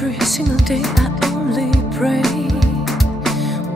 Every single day I only pray.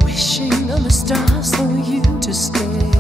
Wishing on the stars for you to stay.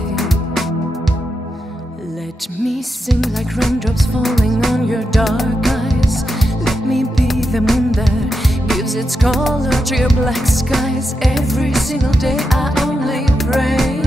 Let me sing like raindrops falling on your dark eyes. Let me be the moon that gives its color to your black skies. Every single day I only pray.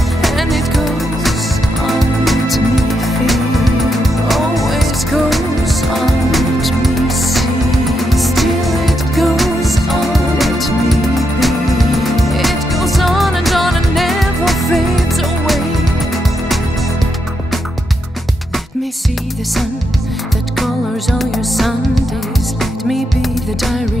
Sundays. Let me be the diary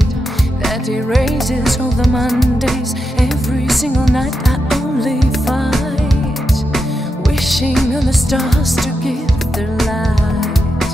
that erases all the Mondays. Every single night I only fight, wishing on the stars to give their light.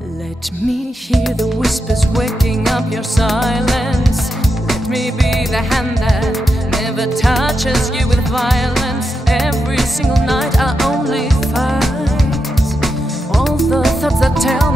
Let me hear the whispers waking up your silence. Let me be the hand that never touches you with violence. Every single night I only fight all the thoughts that tell me.